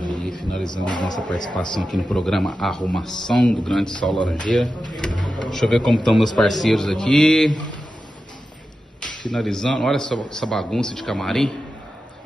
E finalizamos nossa participação aqui no programa Arrumação do Grande Sol Laranjeira. Deixa eu ver como estão meus parceiros aqui. Finalizando, olha essa, essa bagunça de camarim.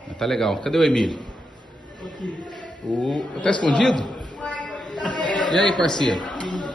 Mas tá legal. Cadê o Emílio? O... Tá escondido? E aí, parceiro?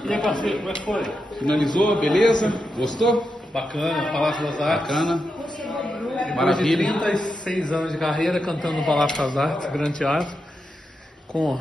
E aí, parceiro, como é que foi? Finalizou, beleza? Gostou? Bacana, Palácio das Artes. Bacana. Depois Maravilha. de 36 anos de carreira cantando no Palácio das Artes, Grande Teatro, com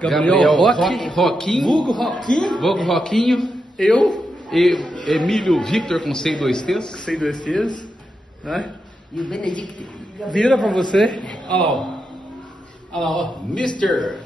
Gabriel, Roque, Ro- Roquinho. Vulgo Roquinho, Vogo Roquinho. eu, E Emílio Victor com e dois T's. sei dois T's, né? E o Benedicto. Vira pra você. Olha lá. Olha lá, ó. Mr.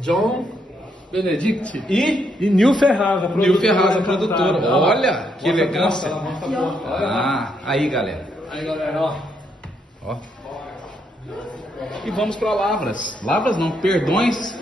John Benedict e, e Nil Ferraz, a Nil Ferraz, a cantada. produtora. Olha lá. Olha, que elegância. Ah, aí galera. Aí, galera, ó. Ó. E vamos para Lavras. Lavras não, perdões.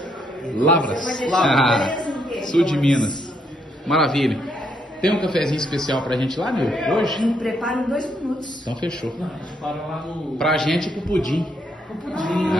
Lavras. Ah, sul de Minas. Maravilha. Tem um cafezinho especial pra gente lá, Nil? Hoje? Me preparo em dois minutos. Então fechou. Para lá no Pra gente e pro pudim. pudim.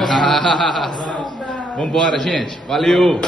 Vambora, gente. Valeu.